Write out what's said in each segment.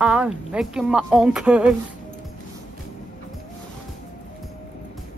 I'm making my own cake.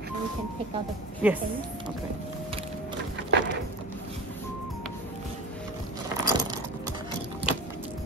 We can take out the Yes. things. Okay.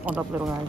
Hold up, little guys.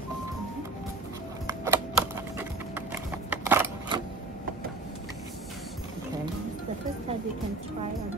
Okay. The first time we can try on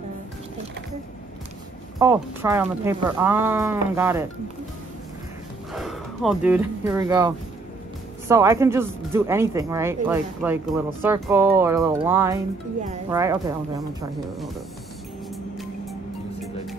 the paper. Oh, try on the paper. Ah, got it. Oh, dude, here we go. So I can just do anything, right? Yeah. Like like a little circle or a little line, Yes. right? Okay, okay, I'm gonna try here. Hold up. You see like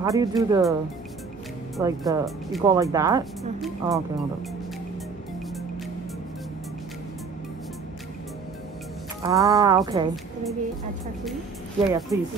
how do you do the like the you go like that? Uh-huh. Oh, okay, hold up. Ah, okay. Maybe I try. Yeah, yeah, please.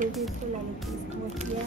The like this over here.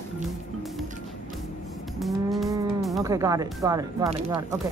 Mm, okay, got it, got it, got it, got it. Okay.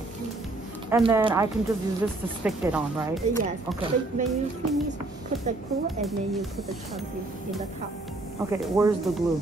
And then I can just use this to stick it on, right? Uh, Yes. Okay. When, when you finish, put the glue and then you put the chunky in the top. Okay, where's the glue?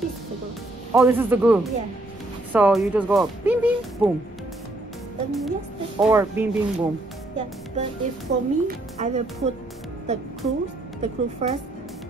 This is the glue. Oh, this is the glue. Yeah. So you just go up, bing, bing, boom. Um, yes. Or bing, bing, boom. Yeah, but if for me, I will put the glue, the glue first,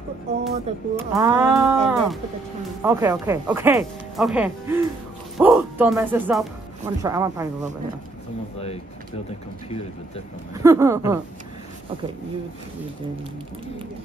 put all the glue on Ah. and then put the chunky. Okay, okay, okay, okay. Oh, don't mess this up. I'm gonna try, I'm gonna practice a little bit here. It's almost like building computers but differently. okay, you, you did. Yes.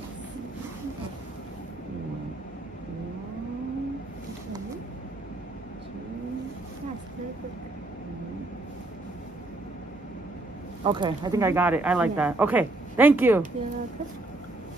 Okay, I think I got it. I like Yeah. that. Okay, thank you. Yeah, good.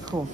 Cool.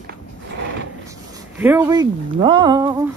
Here we go.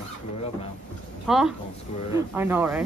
Huh? I know, right?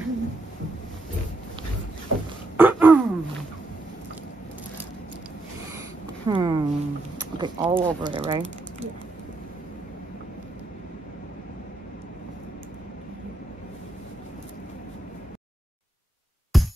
hmm. Okay, all over it, right? Yeah.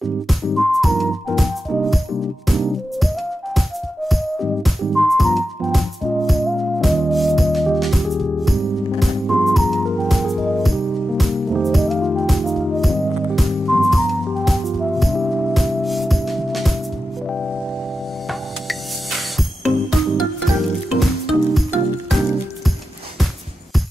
I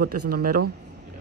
put this in the middle. Yeah.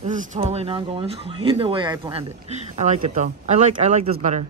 This is totally not going the way, the way I planned it. I like it though. I like I like this better.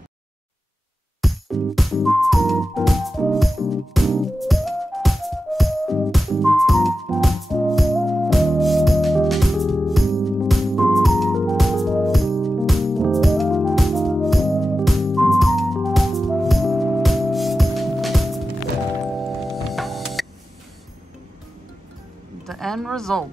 The end result.